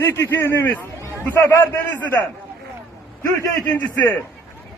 ilk iki ilimiz. Bu sefer Denizli'den. Türkiye ikincisi.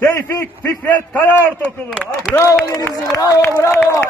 Tevfik Fikret Kaya Ortaokulu. Bravo Denizli, bravo, bravo.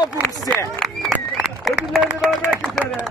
Aferin size. Ödüllerini vermek üzere.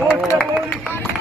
Dosya Polis,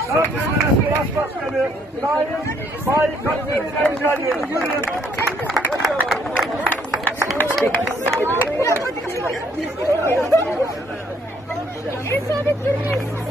Dağıtımı Başbakanı, Sayın Faik Katlı Engelli. Buyurun. İsabet durmayız.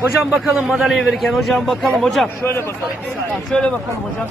Hocam bakalım madalyayı verirken hocam bakalım hocam. Şöyle bakalım. Tamam, şöyle bakalım hocam.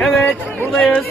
Evet buradayız.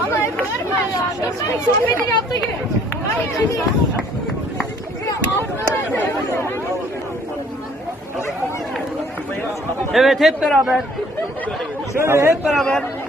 Ama hep Sohbeti yaptı gibi. Evet hep beraber. Şöyle hep beraber.